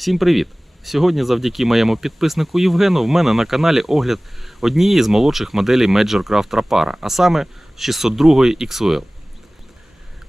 Всім привіт! Сьогодні, завдяки моєму підписнику Євгену, в мене на каналі огляд однієї з молодших моделей Major Craft Rapara, а саме 602 XUL.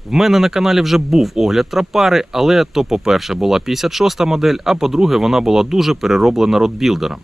В мене на каналі вже був огляд трапари, але то, по-перше, була 56 модель, а по-друге, вона була дуже перероблена родбілдером.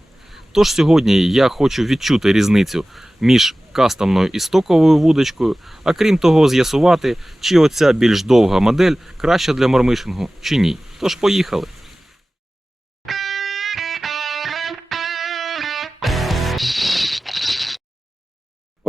Тож сьогодні я хочу відчути різницю між кастомною і стоковою вудочкою, а крім того, з'ясувати, чи оця більш довга модель краща для мормишингу, чи ні. Тож поїхали.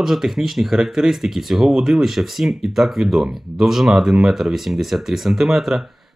Отже, технічні характеристики цього вудилища всім і так відомі. Довжина 1 метр 83 см,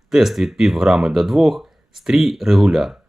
тест від пів грами до 2, стрій регуляр.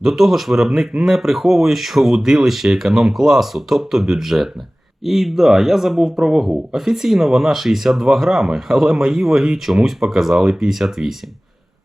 До того ж, виробник не приховує, що вудилище економ класу, тобто бюджетне. І да, я забув про вагу. Офіційно вона 62 грами, але мої ваги чомусь показали 58.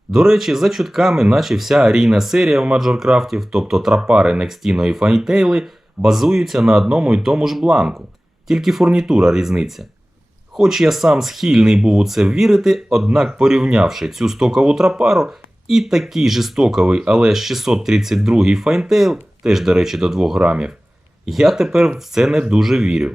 До речі, за чутками, наче вся арійна серія в Маджоркрафтів, тобто трапари, Некстіно і Файнтейли, базуються на одному і тому ж бланку, тільки фурнітура різниця. Хоч я сам схильний був у це вірити, однак порівнявши цю стокову трапару і такий же стоковий, але 632 Файнтейл, теж, до речі, до 2 грамів, я тепер в це не дуже вірю.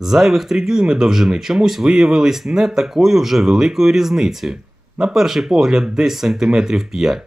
Зайвих 3 дюйми довжини чомусь виявились не такою вже великою різницею. На перший погляд десь сантиметрів 5.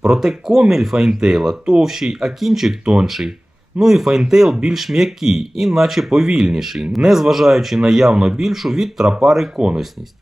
Проте коміль файнтейла товщий, а кінчик тонший. Ну і файнтейл більш м'який, і наче повільніший, незважаючи на явно більшу від трапари конусність.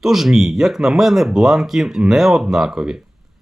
Тож ні, як на мене, бланки не однакові.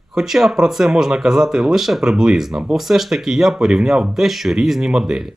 Хоча про це можна казати лише приблизно, бо все ж таки я порівняв дещо різні моделі.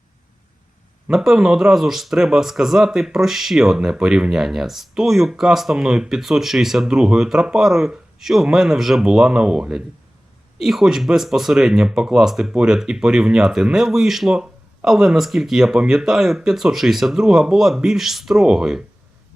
Напевно, одразу ж треба сказати про ще одне порівняння з тою кастомною 562 трапарою, що в мене вже була на огляді. І хоч безпосередньо покласти поряд і порівняти не вийшло, але наскільки я пам'ятаю, 562 була більш строгою.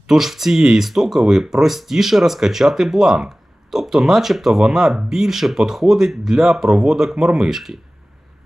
Тож в цієї стокової простіше розкачати бланк, тобто, начебто вона більше підходить для проводок мормишки.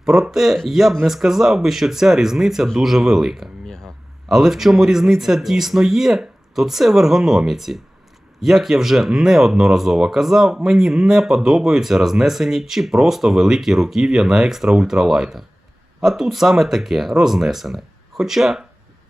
Проте я б не сказав би, що ця різниця дуже велика. Але в чому різниця дійсно є, то це в ергономіці. Як я вже неодноразово казав, мені не подобаються рознесені чи просто великі руків'я на екстра ультралайтах. А тут саме таке рознесене. Хоча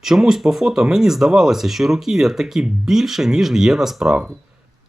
чомусь по фото мені здавалося, що руків'я такі більше, ніж є насправді.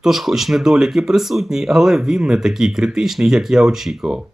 Тож, хоч недоліки присутні, але він не такий критичний, як я очікував.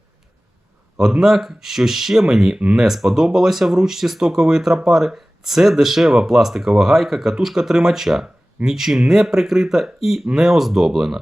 Однак, що ще мені не сподобалося в ручці стокової трапари, це дешева пластикова гайка катушка тримача, нічим не прикрита і не оздоблена.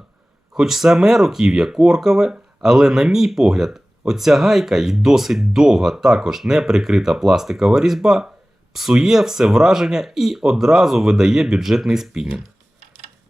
Хоч саме руків'я коркове, але, на мій погляд, оця гайка і досить довга, також не прикрита пластикова різьба, псує все враження і одразу видає бюджетний спінінг.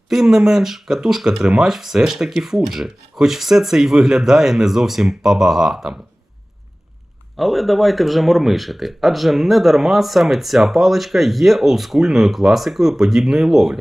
Тим не менш, катушка тримач все ж таки фуджи, хоч все це й виглядає не зовсім по-багатому. Але давайте вже мормишити, адже не дарма саме ця паличка є олдскульною класикою подібної ловлі.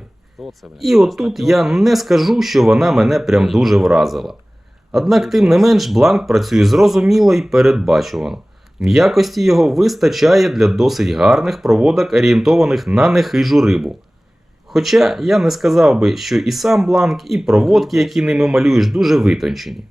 І отут я не скажу, що вона мене прям дуже вразила. Однак, тим не менш, бланк працює зрозуміло і передбачувано. М'якості його вистачає для досить гарних проводок, орієнтованих на нехижу рибу. Хоча я не сказав би, що і сам бланк, і проводки, які ними малюєш, дуже витончені.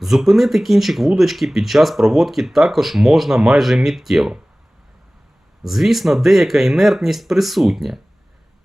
Зупинити кінчик вудочки під час проводки також можна майже миттєво. Звісно, деяка інертність присутня,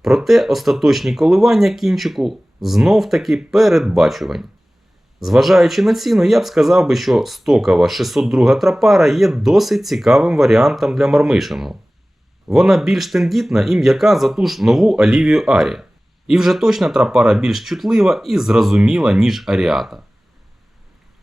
проте остаточні коливання кінчику знов таки передбачувані. Зважаючи на ціну, я б сказав би, що стокова 602 трапара є досить цікавим варіантом для мармишингу. Вона більш тендітна і м'яка за ту ж нову Олівію Арія. І вже точно трапара більш чутлива і зрозуміла, ніж Аріата.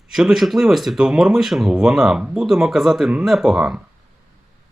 Щодо чутливості, то в мормишингу вона, будемо казати, непогана.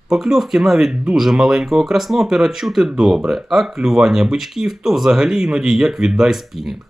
Покльовки навіть дуже маленького краснопіра чути добре, а клювання бичків то взагалі іноді як віддай спінінг.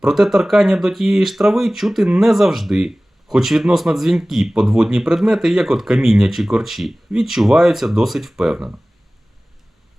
Проте таркання до тієї ж трави чути не завжди, хоч відносно дзвінки подводні предмети, як от каміння чи корчі, відчуваються досить впевнено.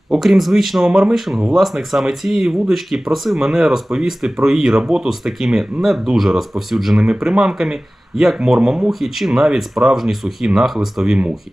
Окрім звичного мармишингу, власник саме цієї вудочки просив мене розповісти про її роботу з такими не дуже розповсюдженими приманками, як мормомухи чи навіть справжні сухі нахлистові мухи.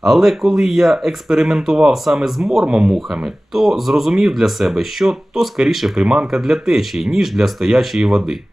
Але коли я експериментував саме з мормомухами, то зрозумів для себе, що то скоріше приманка для течії, ніж для стоячої води.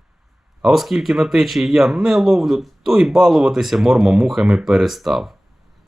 А оскільки на течії я не ловлю, то й балуватися мормомухами перестав.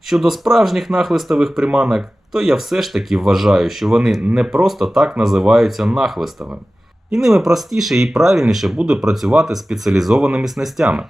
Щодо справжніх нахлистових приманок, то я все ж таки вважаю, що вони не просто так називаються нахлистовими. І ними простіше і правильніше буде працювати спеціалізованими снастями.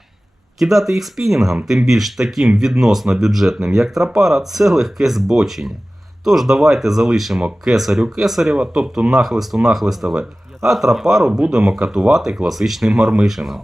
Кидати їх спінінгом, тим більш таким відносно бюджетним, як трапара, це легке збочення. Тож давайте залишимо кесарю кесарєва, тобто нахлисту нахлистове, а трапару будемо катувати класичним мармишингом.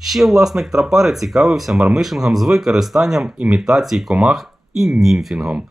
Ще власник трапари цікавився мармишингом з використанням імітацій комах і німфінгом.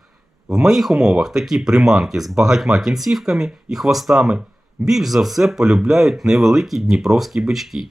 В моїх умовах такі приманки з багатьма кінцівками і хвостами більш за все полюбляють невеликі дніпровські бички.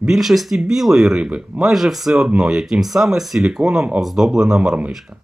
Більшості білої риби майже все одно, яким саме силіконом оздоблена мармишка.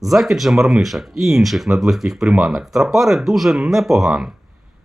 Закид же мармишок і інших надлегких приманок трапари дуже непоганий.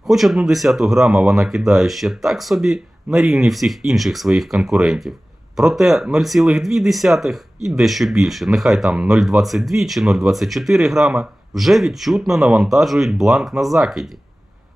Хоч одну десяту грама вона кидає ще так собі на рівні всіх інших своїх конкурентів. Проте 0,2 і дещо більше, нехай там 0,22 чи 0,24 грама, вже відчутно навантажують бланк на закиді.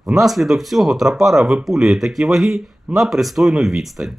Внаслідок цього трапара випулює такі ваги на пристойну відстань.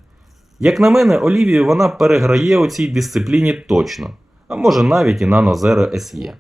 Як на мене, Олівію вона переграє у цій дисципліні точно, а може навіть і на Nozero SE.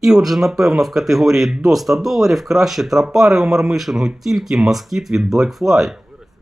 І отже, напевно, в категорії до 100 доларів краще трапари у мармишингу тільки москіт від Blackfly,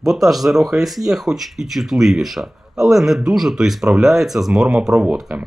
бо та ж Zero SE хоч і чутливіша, але не дуже то й справляється з мормопроводками.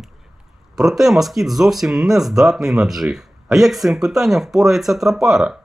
Проте москіт зовсім не здатний на джиг. А як з цим питанням впорається трапара?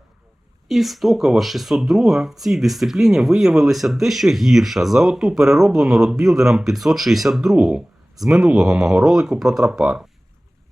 І стокова 602 в цій дисципліні виявилася дещо гірша за оту перероблену родбілдером 562 з минулого мого ролику про трапар.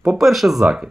По-перше, закид.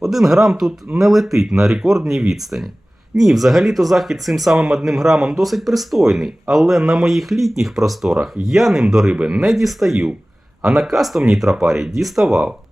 Один грам тут не летить на рекордній відстані. Ні, взагалі-то захід цим самим одним грамом досить пристойний, але на моїх літніх просторах я ним до риби не дістаю, а на кастомній трапарі діставав.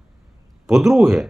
По-друге,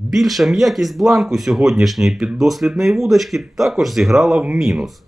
більша м'якість бланку сьогоднішньої піддослідної вудочки також зіграла в мінус.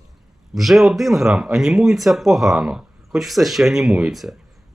Вже 1 грам анімується погано, хоч все ще анімується.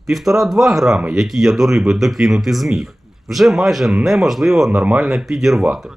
1,5-2 грами, які я до риби докинути зміг, вже майже неможливо нормально підірвати.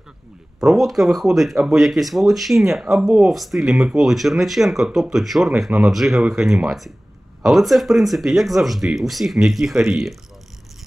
Проводка виходить або якесь волочіння, або в стилі Миколи Черниченко, тобто чорних наноджигових анімацій. Але це, в принципі, як завжди, у всіх м'яких арієк.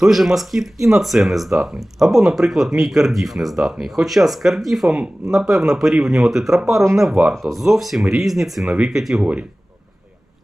Той же москіт і на це не здатний. Або, наприклад, мій кардіф не здатний. Хоча з кардіфом, напевно, порівнювати трапару не варто, зовсім різні цінові категорії.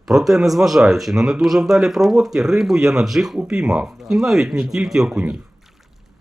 Проте, незважаючи на не дуже вдалі проводки, рибу я на джиг упіймав, і навіть не тільки окунів.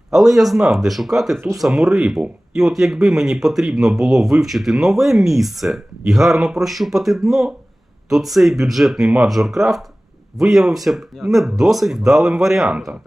Але я знав, де шукати ту саму рибу. І от якби мені потрібно було вивчити нове місце і гарно прощупати дно, то цей бюджетний Craft виявився б не досить вдалим варіантом.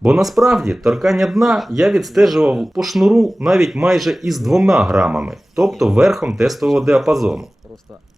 Бо насправді торкання дна я відстежував по шнуру навіть майже із двома грамами, тобто верхом тестового діапазону.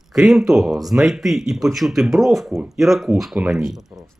Крім того, знайти і почути бровку і ракушку на ній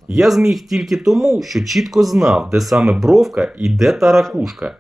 я зміг тільки тому, що чітко знав, де саме бровка і де та ракушка.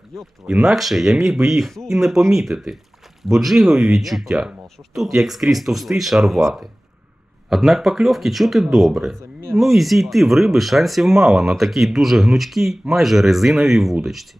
Інакше я міг би їх і не помітити, бо джигові відчуття тут як скрізь товстий шар вати. Однак покльовки чути добре. Ну і зійти в риби шансів мало на такій дуже гнучкій, майже резиновій вудочці.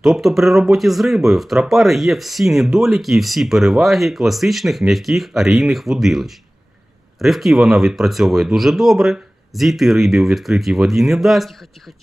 Тобто при роботі з рибою в трапари є всі недоліки і всі переваги класичних м'яких арійних вудилищ. Ривки вона відпрацьовує дуже добре, зійти рибі у відкритій воді не дасть,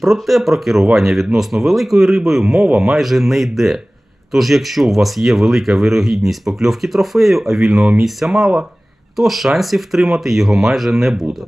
проте про керування відносно великою рибою мова майже не йде. Тож, якщо у вас є велика вирогідність покльовки трофею, а вільного місця мало, то шансів втримати його майже не буде.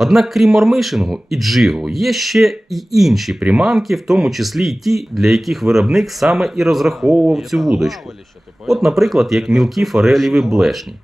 Однак, крім мормишингу і джигу, є ще і інші приманки, в тому числі й ті, для яких виробник саме і розраховував цю вудочку. От, наприклад, як мілкі фореліві блешні.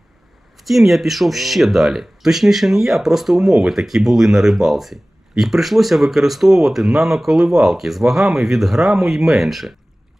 Втім, я пішов ще далі. Точніше, не я, просто умови такі були на рибалці. І прийшлося використовувати наноколивалки з вагами від граму й менше.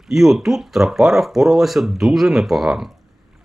І отут трапара впоралася дуже непогано.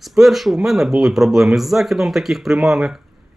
Спершу в мене були проблеми з закидом таких приманок,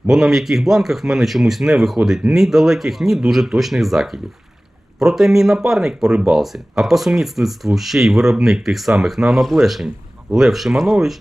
бо на м'яких бланках в мене чомусь не виходить ні далеких, ні дуже точних закидів. Проте мій напарник по рибалці, а по сумісництву ще й виробник тих самих наноблешень Лев Шиманович,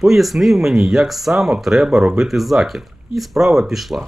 пояснив мені, як саме треба робити закид, і справа пішла.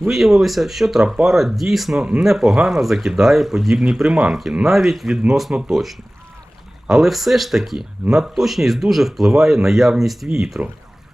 Виявилося, що трапара дійсно непогано закидає подібні приманки, навіть відносно точно. Але все ж таки на точність дуже впливає наявність вітру.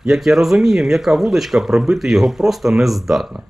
Як я розумію, м'яка вудочка пробити його просто не здатна.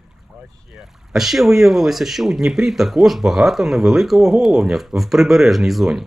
А ще виявилося, що у Дніпрі також багато невеликого головня в прибережній зоні,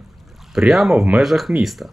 прямо в межах міста.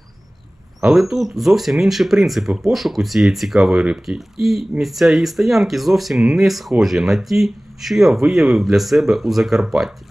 Але тут зовсім інші принципи пошуку цієї цікавої рибки, і місця її стоянки зовсім не схожі на ті, що я виявив для себе у Закарпатті.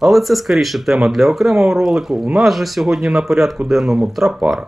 Але це скоріше тема для окремого ролику. В нас же сьогодні на порядку денному трапара.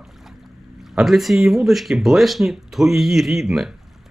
А для цієї вудочки блешні то її рідне.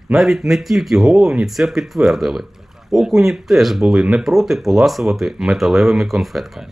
Навіть не тільки головні це підтвердили. Окуні теж були не проти поласувати металевими конфетками.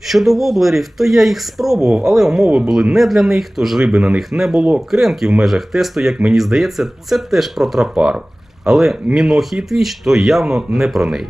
Щодо воблерів, то я їх спробував, але умови були не для них, тож риби на них не було. Кремки в межах тесту, як мені здається, це теж про трапару. Але Мінохі і Твіч то явно не про неї.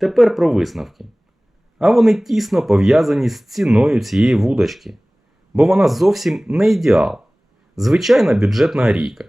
Тепер про висновки. А вони тісно пов'язані з ціною цієї вудочки, бо вона зовсім не ідеал. Звичайна бюджетна рійка.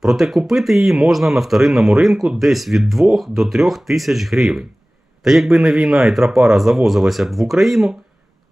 Проте купити її можна на вторинному ринку десь від 2 до 3 тисяч гривень. Та якби не війна і трапара завозилася б в Україну,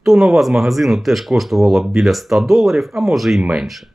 то нова з магазину теж коштувала б біля 100 доларів, а може й менше.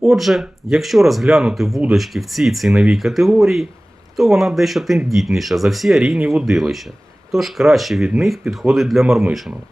Отже, якщо розглянути вудочки в цій ціновій категорії, то вона дещо тендітніша за всі арійні вудилища, тож краще від них підходить для мармишиного.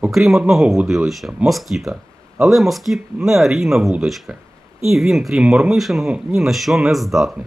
Окрім одного вудилища москіта. Але москіт не арійна вудочка, і він, крім мормишингу, ні на що не здатний.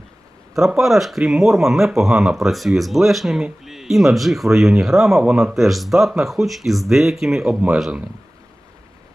Трапара ж, крім морма, непогано працює з блешнями, і на джиг в районі грама вона теж здатна, хоч і з деякими обмеженнями.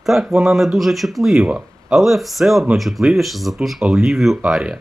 Так, вона не дуже чутлива, але все одно чутливіша за ту ж Олівію Арія.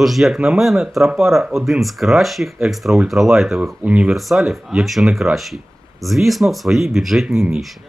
Тож, як на мене, Трапара один з кращих екстра-ультралайтових універсалів, якщо не кращий, звісно, в своїй бюджетній ніші.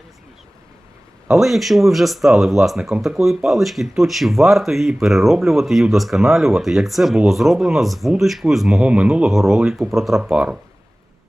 Але якщо ви вже стали власником такої палички, то чи варто її перероблювати і удосконалювати, як це було зроблено з вудочкою з мого минулого ролику про трапару?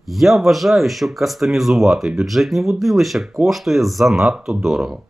Я вважаю, що кастомізувати бюджетні вудилища коштує занадто дорого.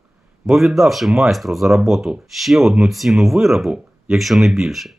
Бо віддавши майстру за роботу ще одну ціну виробу, якщо не більше,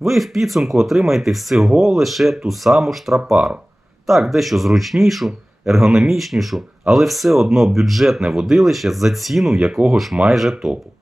ви в підсумку отримаєте всього лише ту саму ж трапару. Так, дещо зручнішу, ергономічнішу, але все одно бюджетне водилище за ціну якого ж майже топу.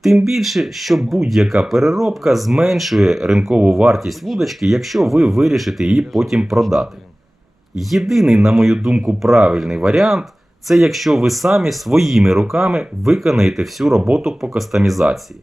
Тим більше, що будь-яка переробка зменшує ринкову вартість вудочки, якщо ви вирішите її потім продати. Єдиний, на мою думку, правильний варіант це якщо ви самі своїми руками виконаєте всю роботу по кастомізації.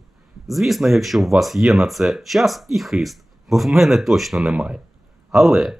Звісно, якщо у вас є на це час і хист, бо в мене точно немає. Але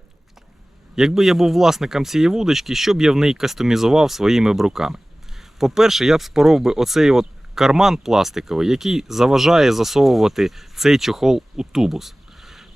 Якби я був власником цієї вудочки, що б я в неї кастомізував своїми бруками? По-перше, я б споров би оцей от карман пластиковий, який заважає засовувати цей чохол у тубус.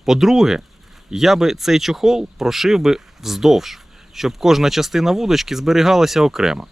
По-друге, я би цей чохол прошив би вздовж, щоб кожна частина вудочки зберігалася окремо.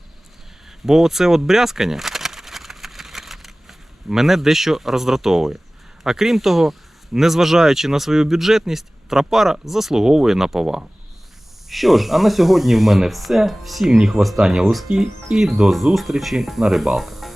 Бо оце от брязкання мене дещо роздратовує. А крім того, незважаючи на свою бюджетність, трапара заслуговує на повагу. що ж, а на сьогодні в мене все. Всім ні хвоста, луски і до зустрічі на рибалках.